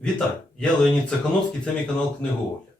Вітаю! Я Леонід Цехановський, це мій канал Книгоогляд.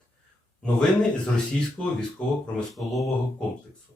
Новини з російського військово-промислового комплексу.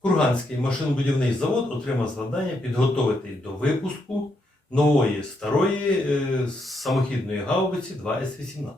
Курганський машинобудівний завод отримав завдання підготовити до випуску нової старої е, самохідної гаубиці 2С-18.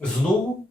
Знову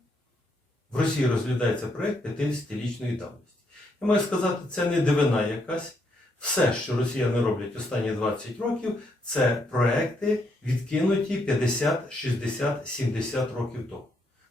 в Росії розглядається проект 50-річної давності. Я маю сказати, це не дивина якась. Все, що росіяни роблять останні 20 років, це проекти, відкинуті 50, 60, 70 років тому.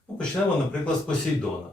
Ну, почнемо, наприклад, з Посейдона.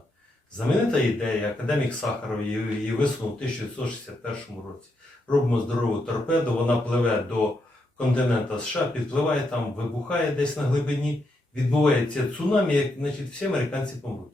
Знаменита ідея, академік Сахаров її, висунув у 1961 році. Робимо здорову торпеду, вона пливе до континента США, підпливає там, вибухає десь на глибині, відбувається цунамі, як значить, всі американці помруть.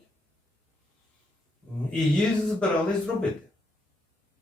І її збирались зробити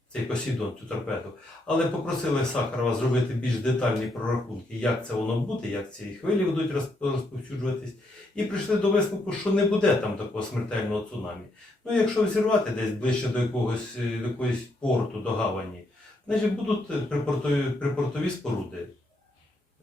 цей Посейдон, цю торпеду. Але попросили Сахарова зробити більш детальні прорахунки, як це воно буде, як ці хвилі будуть розповсюджуватись. І прийшли до висновку, що не буде там такого смертельного цунамі. Ну, якщо взірвати десь ближче до якогось, е, до якогось порту, до гавані, значить будуть припортові, припортові споруди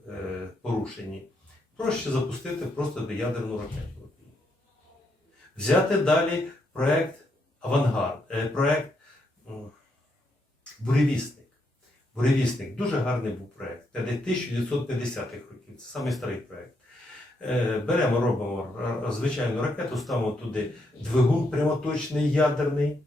е, порушені. Проще запустити просто ядерну ракету. Взяти далі проект Авангард, е, проект Буревісник. Буревісник дуже гарний був проект. 1950-х років. Це самий старий проект. Е, Беремо, робимо звичайну ракету, ставимо туди двигун прямоточний ядерний.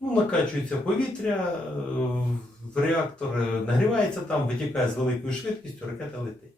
Ну, накачується повітря, е, в реактор е, нагрівається там, витікає з великою швидкістю, ракета летить.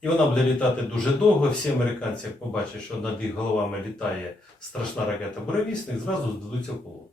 І вона буде літати дуже довго. Всі американці, як побачать, що над їх головами літає страшна ракета Буревісник, зразу здадуться в полон.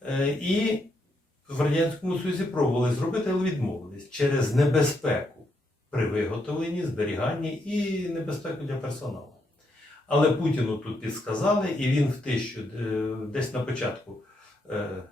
Е, І в Радянському Союзі пробували зробити, але відмовились через небезпеку при виготовленні, зберіганні і небезпеку для персоналу. Але Путіну тут підсказали, і він в тисячу, е, десь на початку е,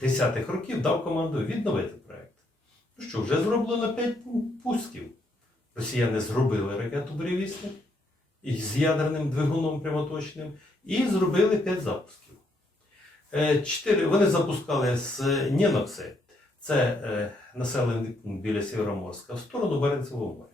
десятих років дав команду відновити проект. Ну що, вже зроблено 5 пусків. Росіяни зробили ракету «Буревісник» із ядерним двигуном прямоточним і зробили 5 запусків. Е, Чотири вони запускали з Нєнокси, це е, населений пункт біля Сєвєроморська, в сторону Баренцевого моря.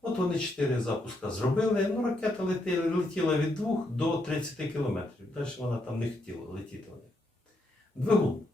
От вони чотири запуска зробили. Ну, ракета летіла, від 2 до 30 кілометрів. Далі вона там не хотіла летіти вони. Двигун,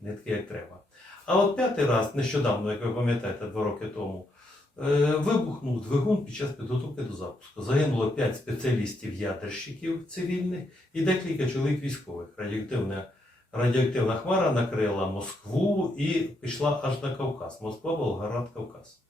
не такий, як треба. А от п'ятий раз, нещодавно, як ви пам'ятаєте, два роки тому, е, вибухнув двигун під час підготовки до запуску. Загинуло 5 спеціалістів-ядерщиків цивільних і декілька чоловік військових. Радіоактивна, радіоактивна хмара накрила Москву і пішла аж на Кавказ. Москва, Волгоград, Кавказ.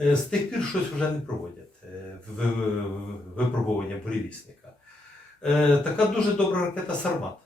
Е, З тих пір щось вже не проводять е, випробування буревісника. Е, Така дуже добра ракета Сармат.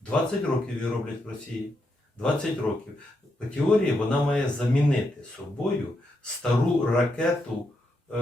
20 років її роблять в Росії. 20 років. По теорії вона має замінити собою стару ракету е,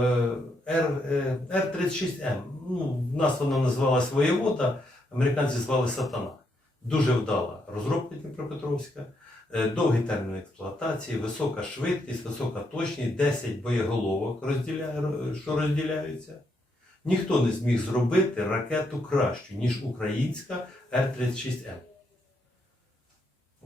Р, е, Р-36М. Ну, в нас вона називалась Воєвода, американці звали Сатана. Дуже вдала розробка Дніпропетровська, е, довгий термін експлуатації, висока швидкість, висока точність, 10 боєголовок, що розділяються. Ніхто не зміг зробити ракету кращу, ніж українська Р-36М.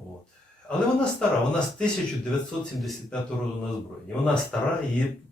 От. Але вона стара, вона з 1975 року на озброєнні. Вона стара, її,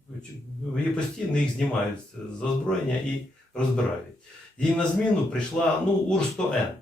її постійно їх знімають з озброєння і розбирають. Їй на зміну прийшла ну, Ур-100Н.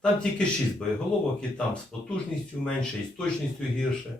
Там тільки 6 боєголовок, і там з потужністю менше, і з точністю гірше.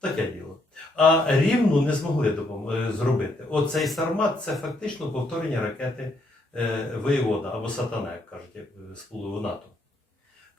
Таке діло. А рівну не змогли е, зробити. Оцей Сармат це фактично повторення ракети е, Воєвода або Сатана, як кажуть, як е, НАТО.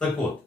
Так от,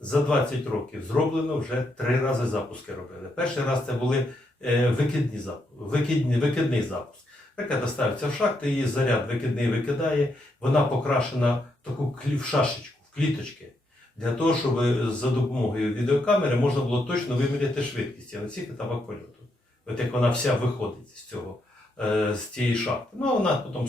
за 20 років зроблено вже три рази запуски робили. Перший раз це були е, викидні викидні, викидний запуск. Ракета ставиться в шахту, її заряд викидний викидає, вона покрашена в таку в шашечку, в кліточки. Для того, щоб за допомогою відеокамери можна було точно виміряти швидкість на всіх етапах польоту. От як вона вся виходить з цього, е, з цієї шахти. Ну, а вона потім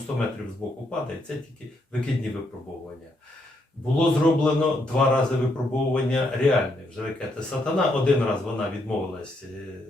100 метрів з боку падає, це тільки викидні випробовування. Було зроблено два рази випробовування реальних ракети Сатана. Один раз вона відмовилась е,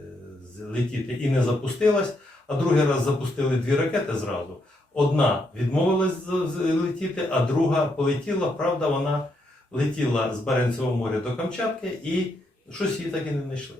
летіти і не запустилась, а другий раз запустили дві ракети зразу. Одна відмовилась летіти, а друга полетіла. Правда, вона летіла з Баренцевого моря до Камчатки і щось її так і не знайшли.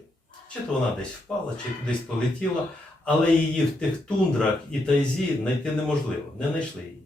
Чи то вона десь впала, чи кудись полетіла, але її в тих тундрах і тайзі знайти неможливо, не знайшли її.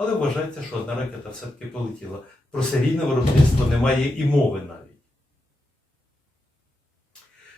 Але вважається, що одна ракета все-таки полетіла. Про серійне виробництво немає і мови навіть.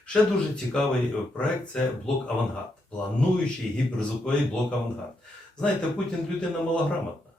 Ще дуже цікавий е, проект це блок Авангард, плануючий гіперзвуковий блок Авангард. Знаєте, Путін людина малограмотна.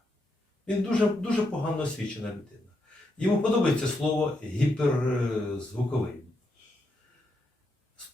Він дуже, дуже погано освічена людина. Йому подобається слово гіперзвуковий.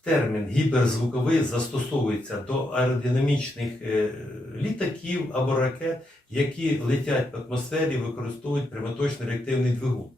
Термін гіперзвуковий застосовується до аеродинамічних е, літаків або ракет, які летять в атмосфері і використовують прямоточний реактивний двигун.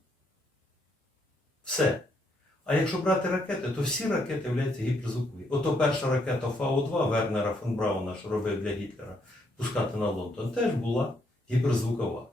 Все. А якщо брати ракети, то всі ракети являються гіперзвукові. Ото перша ракета Фау-2 Вернера фон Брауна, що робив для Гітлера, пускати на Лондон, теж була гіперзвукова.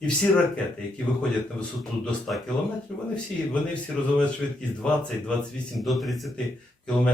І всі ракети, які виходять на висоту до 100 км, вони всі, вони всі розвивають швидкість 20, 28 до 30 км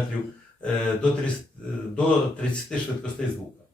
е, до 30, е, до 30 швидкостей звука.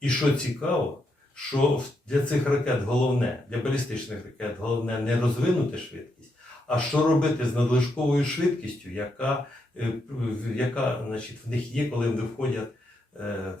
І що цікаво, що для цих ракет головне, для балістичних ракет, головне не розвинути швидкість, а що робити з надлишковою швидкістю, яка, е, яка значить, в них є, коли вони входять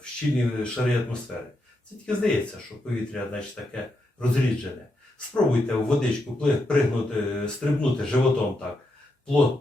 в щільні шари атмосфери. Це тільки здається, що повітря значить, таке розріджене. Спробуйте в водичку пригнути, стрибнути животом так,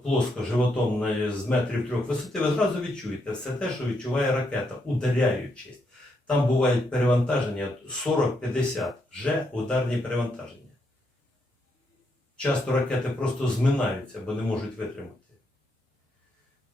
плоско животом з метрів трьох висоти, ви зразу відчуєте все те, що відчуває ракета, ударяючись. Там бувають перевантаження 40-50 вже ударні перевантаження. Часто ракети просто зминаються, бо не можуть витримати.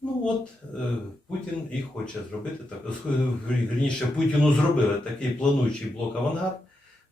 Ну от е, Путін і хоче зробити так. е, Вірніше, Путіну зробили такий плануючий блок авангард.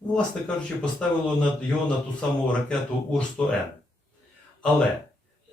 Власне кажучи, поставило його на ту саму ракету Ур-100Н. Але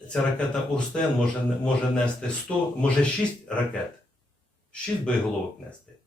ця ракета Ур-100Н може, може нести 100, може 6 ракет, 6 боєголовок нести.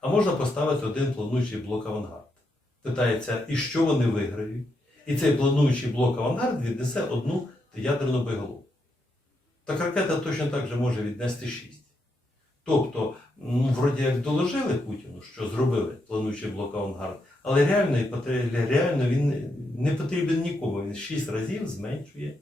А можна поставити один плануючий блок авангард. Питається, і що вони виграють? І цей плануючий блок авангард віднесе одну ядерну боєголовку. Так ракета точно так же може віднести 6. Тобто, ну, вроді як доложили Путіну, що зробили плануючий блок авангард, але реально, реально він не- потрібен нікому. Він 6 разів зменшує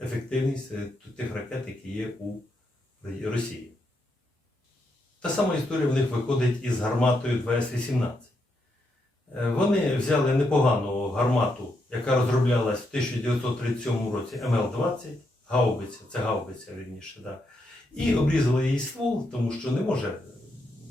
ефективність е, тих ракет, які є у Росії. Та сама історія в них виходить із гарматою 2С-18. Е, Вони взяли непогану гармату, яка розроблялась в 1937 році МЛ-20, гаубиця, це гаубиця вірніше, да, і обрізали її ствол, тому що не може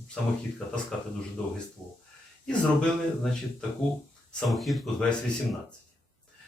самохідка таскати дуже довгий ствол. І зробили значить, таку самохідку з ВС-18.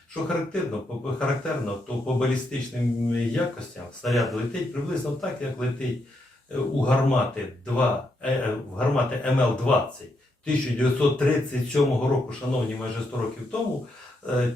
Що характерно, характерно, то по балістичним якостям снаряд летить приблизно так, як летить е, у гармати 2, е, е, в гармати МЛ-20 1937 року, шановні, майже 100 років тому,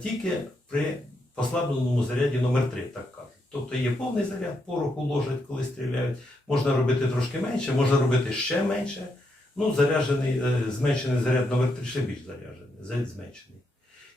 тільки при послабленому заряді номер 3 так кажуть. Тобто є повний заряд, пороху ложать, коли стріляють. Можна робити трошки менше, можна робити ще менше. Ну, заряджений, е, зменшений заряд 3 ще більш заряджений, за- зменшений.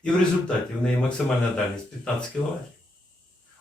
І в результаті в неї максимальна дальність 15 км.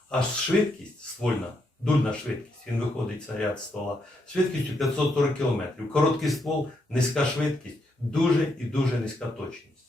А швидкість ствольна, дульна швидкість, він виходить снаряд з ствола, швидкістю 540 км. Короткий ствол, низька швидкість, дуже і дуже низька точність.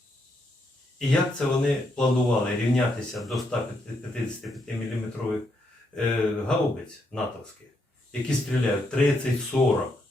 І як це вони планували рівнятися до 155 мм гаубиць натовських, які стріляють 30, 40,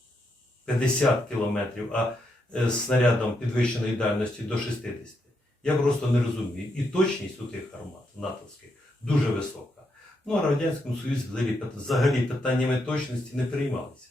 50 км, а е, з снарядом підвищеної дальності до 60. Я просто не розумію. І точність у тих гармат натовських дуже висока. Ну а Радянському Союзі взагалі, питаннями точності не приймалися.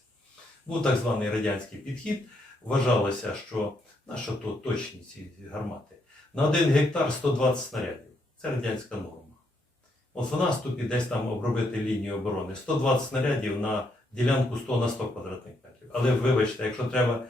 Був так званий радянський підхід. Вважалося, що наша то точні ці гармати. На один гектар 120 снарядів. Це радянська норма. От в наступі десь там обробити лінію оборони. 120 снарядів на ділянку 100 на 100 квадратних метрів. Але вибачте, якщо треба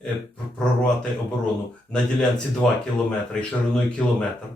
е, прорвати оборону на ділянці 2 кілометри і шириною кілометр,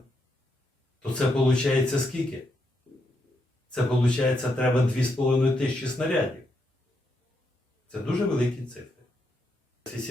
то це виходить скільки? Це виходить, треба 2,5 тисячі снарядів. Це дуже великі цифри.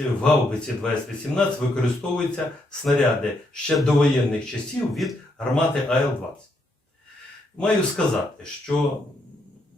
В гаубиці 2018 використовуються снаряди ще довоєнних часів від гармати АЛ-20. Маю сказати, що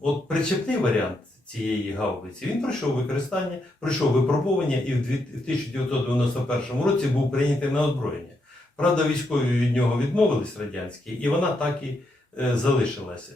от причепний варіант цієї гаубиці він пройшов використання, пройшов випробування і в 1991 році був прийнятий на озброєння. Правда, військові від нього відмовились радянські, і вона так і е, залишилася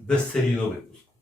без серійного випуску.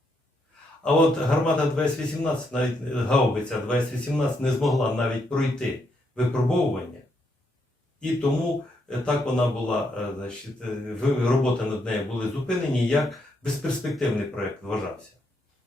А от гармата 2018, навіть е, гаубиця 2018 не змогла навіть пройти випробовування. І тому е, так вона була, значить, роботи над нею були зупинені, як безперспективний проєкт вважався.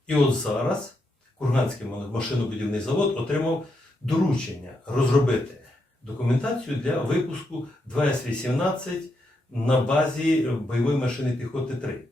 І от зараз Курганський машинобудівний завод отримав доручення розробити документацію для випуску 2С-18 на базі бойової машини піхоти 3.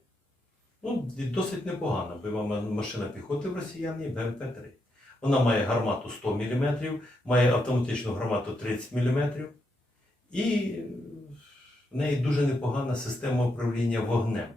Ну, досить непогана бойова машина піхоти в росіян є БМП-3. Вона має гармату 100 мм, має автоматичну гармату 30 мм, і в неї дуже непогана система управління вогнем.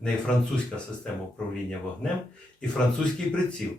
В неї французька система управління вогнем і французький приціл,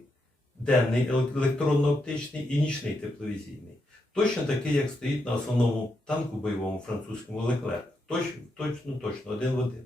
денний електронно-оптичний і нічний тепловізійний. Точно такий, як стоїть на основному танку бойовому французькому Леклер. Точно, точно, точно, один в один.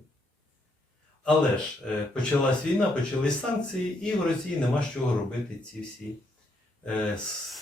Але ж е, почалась війна, почались санкції, і в Росії нема з чого робити ці всі е,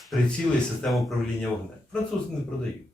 приціли і системи управління вогнем. Французи не продають.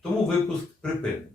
Тому випуск припинено.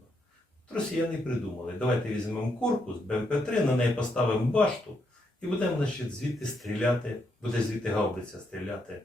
Росіяни придумали, давайте візьмемо корпус БМП-3, на неї поставимо башту і будемо значить, звідти стріляти, буде звідти гаубиця стріляти.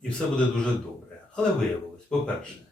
І все буде дуже добре. Але виявилось, по-перше,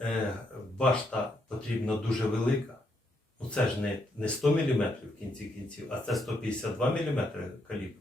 е, башта потрібна дуже велика. Ну це ж не, не 100 мм в кінці кінців, а це 152 мм калібр.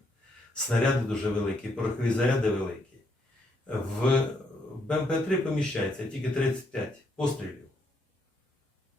Снаряди дуже великі, порохові заряди великі. В БМП-3 поміщається тільки 35 пострілів.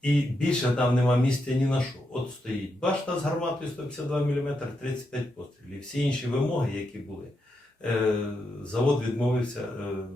І більше там нема місця ні на що. От стоїть башта з гарматою 152 мм, 35 пострілів. Всі інші вимоги, які були, е, завод відмовився е,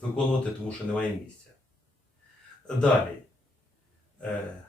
виконувати, тому що немає місця. Далі. Е,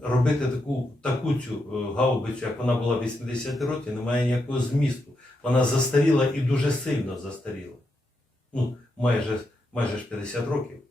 робити таку, таку цю гаубицю, як вона була в 80-ті років, немає ніякого змісту. Вона застаріла і дуже сильно застаріла. Ну, майже, майже ж 50 років.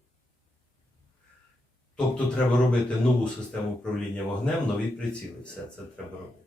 Тобто треба робити нову систему управління вогнем, нові приціли. Все це треба робити.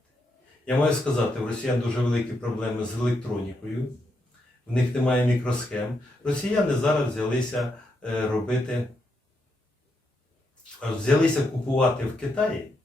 Я маю сказати, в росіян дуже великі проблеми з електронікою, в них немає мікросхем. Росіяни зараз взялися е, робити взялися купувати в Китаї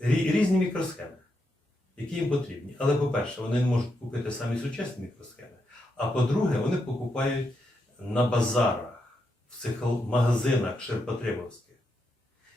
різні мікросхеми, які їм потрібні. Але, по-перше, вони не можуть купити самі сучасні мікросхеми. А по-друге, вони покупають на базарах, в цих магазинах ширпотребовських.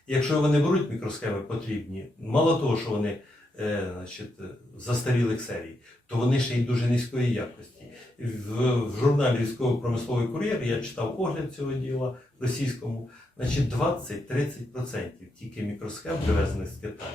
Якщо вони беруть мікросхеми потрібні, мало того, що вони е, значить, застарілих серій, то вони ще й дуже низької якості. В, в журналі військово-промисловий кур'єр я читав огляд цього діла російському. Значить, 20-30% тільки мікросхем, привезених з Китаю,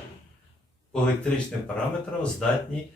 по електричним параметрам здатні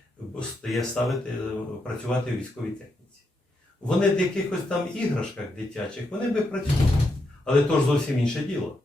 ставити, е, працювати в військовій техніці. Вони в якихось там іграшках дитячих, вони би працювали. Але то ж зовсім інше діло.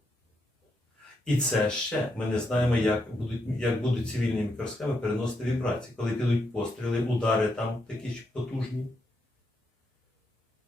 І це ще ми не знаємо, як будуть, як будуть цивільні мікросхеми переносити вібрації, коли підуть постріли, удари там такі потужні.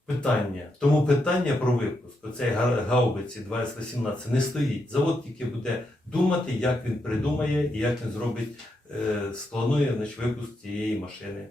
Питання. Тому питання про випуск оцеї га- гаубиці 2018 не стоїть. Завод тільки буде думати, як він придумає і як він зробить, е, спланує значить, випуск цієї машини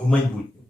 в майбутньому.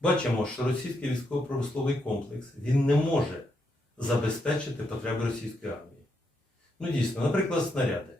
Бачимо, що російський військово-промисловий комплекс він не може забезпечити потреби російської армії. Ну, дійсно, наприклад, снаряди.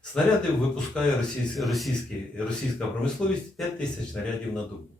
Снаряди випускає російсь- російський, російська промисловість 5 тисяч снарядів на добу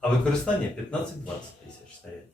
а використання 15-20 тисяч снарядів.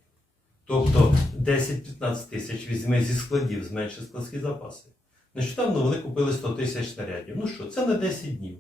Тобто 10-15 тисяч візьме зі складів, зменшить складські запаси. Нещодавно вони купили 100 тисяч снарядів. Ну що, це на 10 днів.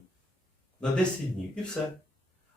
На 10 днів і все.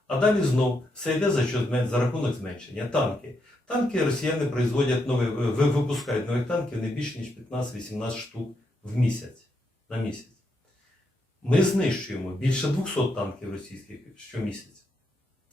А далі знов все йде за, що, за рахунок зменшення. Танки. Танки росіяни производять нові, випускають нових танків не більше, ніж 15-18 штук в місяць. На місяць. Ми знищуємо більше 200 танків російських щомісяця.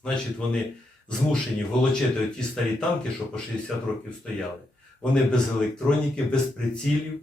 Значить, вони змушені волочити ті старі танки, що по 60 років стояли. Вони без електроніки, без прицілів.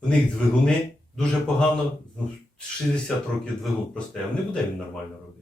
У них двигуни дуже погано. Ну, 60 років двигун простояв, не буде він нормально робити.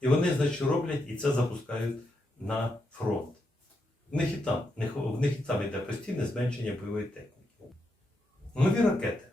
І вони, значить, роблять і це запускають на фронт. В них і там, в них, і там йде постійне зменшення бойової техніки. Нові ракети.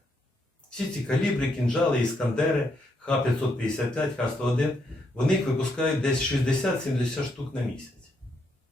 Всі ці калібри, кінжали, іскандери, Х-555, Х-101, вони їх випускають десь 60-70 штук на місяць.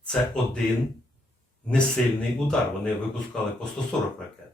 Це один несильний удар. Вони випускали по 140 ракет.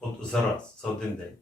от зараз, за один день.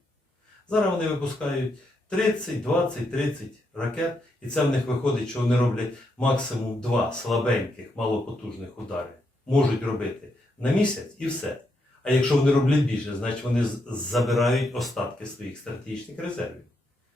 Зараз вони випускають 30, 20, 30 ракет, і це в них виходить, що вони роблять максимум два слабеньких, малопотужних удари. Можуть робити на місяць і все. А якщо вони роблять більше, значить вони забирають остатки своїх стратегічних резервів.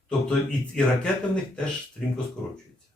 Тобто і, і ракети в них теж стрімко скорочуються.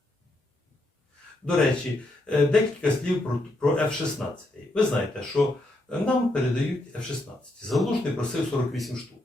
До речі, е, декілька слів про, про F-16. Ви знаєте, що нам передають F-16. Залужний просив 48 штук.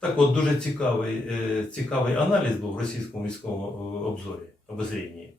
Так от дуже цікавий, е, цікавий аналіз був в російському військовому е, обзорі, обозрінні.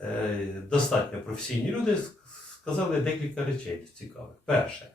Е, Достатньо професійні люди сказали декілька речей цікавих. Перше,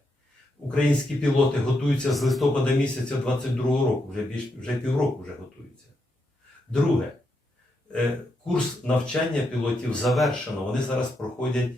українські пілоти готуються з листопада місяця 22-го року, вже, більш, вже півроку вже готуються. Друге, курс навчання пілотів завершено. Вони зараз проходять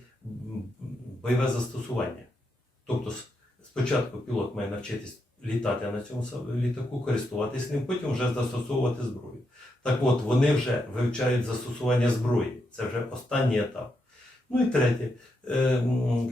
бойове застосування. Тобто спочатку пілот має навчитись літати на цьому літаку, користуватись ним, потім вже застосовувати зброю. Так от, вони вже вивчають застосування зброї. Це вже останній етап. Ну і третє, е,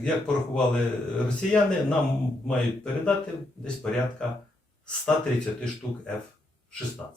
як порахували росіяни, нам мають передати десь порядка 130 штук F-16.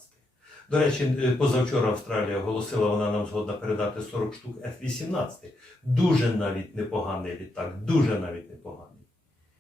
До речі, е, позавчора Австралія оголосила, вона нам згодна передати 40 штук F-18. Дуже навіть непоганий літак, дуже навіть непоганий.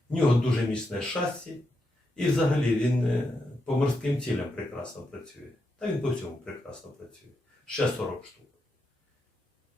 В нього дуже міцне шасі, і взагалі він е, по морським цілям прекрасно працює. Та він по всьому прекрасно працює. Ще 40 штук.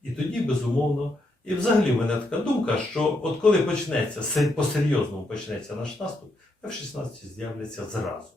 І тоді, безумовно, і взагалі в мене така думка, що от коли почнеться, по-серйозному почнеться наш наступ, F-16 з'являться зразу.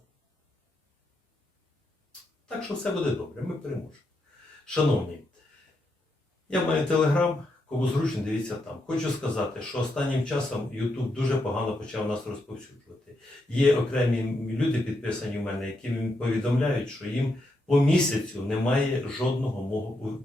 Так що все буде добре, ми переможемо. Шановні, я маю телеграм, кому зручно, дивіться там. Хочу сказати, що останнім часом YouTube дуже погано почав нас розповсюджувати. Є окремі люди підписані в мене, які повідомляють, що їм по місяцю немає жодного мого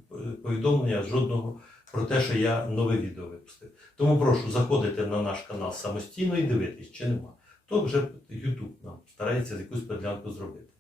повідомлення, жодного про те, що я нове відео випустив. Тому прошу заходити на наш канал самостійно і дивитись, чи нема. То вже YouTube нам старається якусь подлянку зробити.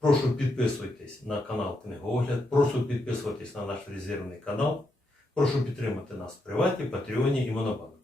Прошу підписуйтесь на канал Книгоогляд, прошу підписуватись на наш резервний канал. Прошу підтримати нас в Приваті, Патреоні і Монобанку.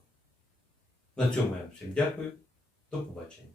На цьому я всім дякую. До побачення.